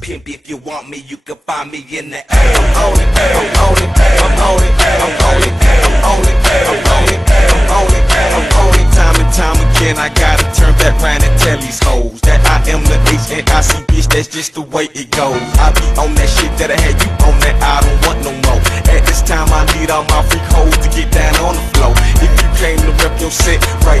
pimp. If you want me, you can find me in the air. I'm on it, I'm on it, I'm on it, I'm on it, I'm on it, I'm on it, I'm on it, I'm on it. Time and time again, I gotta turn back round and tell these hoes that I am the H and I see bitch. That's just the way it goes. I be on that shit that I had you on that. I don't want no more. At this time, I need all my freak hoes to get down on the floor. If you came to rep your set right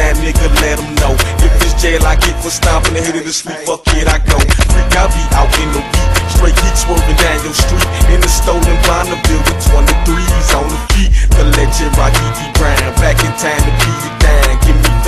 now, nigga, let them know. If it's jail I get for stomping head of the sleep, fuck it, I go.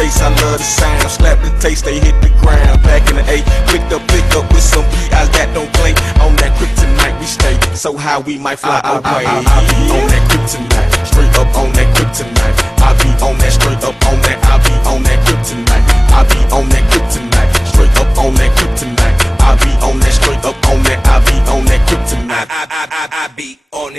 Face, I love the sound. Slap the taste, they hit the ground. Back in the A, picked up, pick up with some B.I. that don't play. On that kryptonite we stay. So high we might fly ah, ah, ah, away. I, I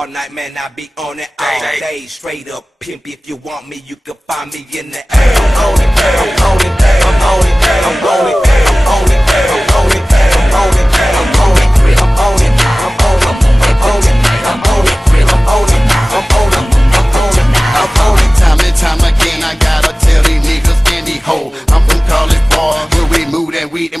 all night, man. I be on it all day. Straight up pimp. If you want me, you can find me in the air. I'm on it, I'm on it, I'm on it, I'm on it, I'm on it, I'm on it, I'm on it, I'm on it, I'm on it, I'm on it, I'm on it, I'm on it, I'm on it, I'm on it, I'm on it, I'm on it. Time and time again, I gotta tell these niggas and these hoes. I'm from College Park, where we move that weed and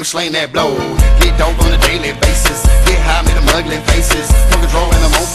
we slang that blow. Get dope on a daily basis, get high, make them ugly faces. Smoke a draw and I'm on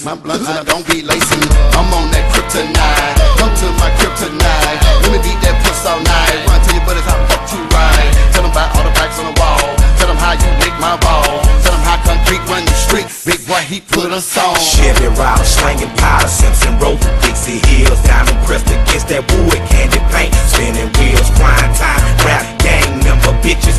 My blunts and I don't be lacing. I'm on that kryptonite, come to my kryptonite. Let me beat that puss all night. Run to your buddies, how fuck you right. Tell them about all the backs on the wall. Tell them how you make my ball. Tell them how concrete run the street. Big Boi, he put us on. Chevy rider, slanging powder, Simpson to Dixie Hills. Diamond pressed against that wood, candy paint, spinning wheels, prime time, rap gang member, bitches,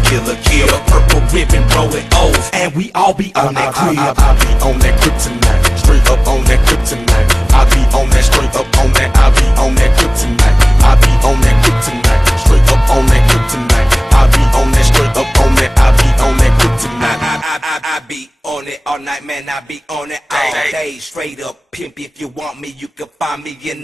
killer, kill, purple ribbon, rolling O's, and we all be on that crib. I, I, I be on that kryptonite, straight up on that kryptonite. I be on that straight up on that. I be on that kryptonite. I be on that kryptonite, straight up on that kryptonite. I be on that straight up on that. I be on that kryptonite. I, I, I, I be on it all night, man. I be on it all day. Straight up pimp. If you want me, you can find me in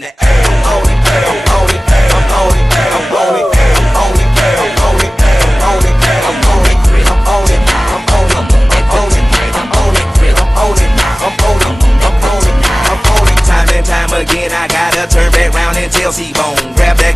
the air. On it, on it, on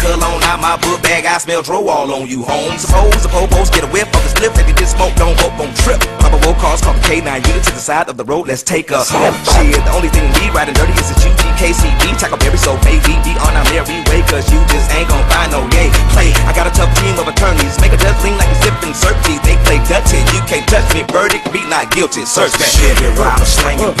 cologne out my book bag, I smell dro all on you, home. Suppose the popos get a whiff of the split, if you just smoke, don't hope, don't trip. Papa roll cars, call the K9 unit to the side of the road, let's take a smoke. Shit, the only thing we need riding dirty is the UGKCB. Tackle berry, so baby, be on our merry way, cause you just ain't gon' find no yay. Play, I got a tough team of attorneys, make a judge lean like a sipping surfy. They play Dutty, you can't touch me, verdict, be not guilty, search that. Chevy rider, slanging uh,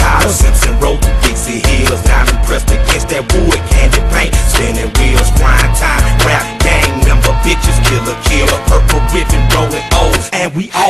powder, uh. Simpson road to Dixie Hills, diamond pressed against that wood, candy paint, spinning wheels,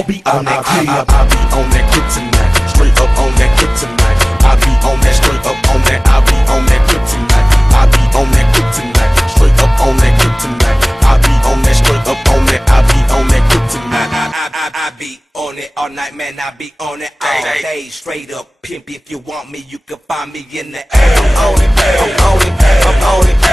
we be on that crib. I, I, I be on that kryptonite, straight up on that kryptonite. I be on that straight up on that. I be on that kryptonite. I be on that kryptonite, straight up on that kryptonite. I be on that straight up on that. I be on that kryptonite. I, I, I, I be on it all night, man. I be on it all day. Straight up pimp. If you want me, you can find me in the air. I'm on it, I'm on it, I'm on it,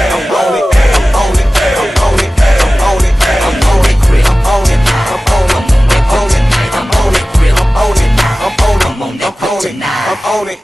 own it.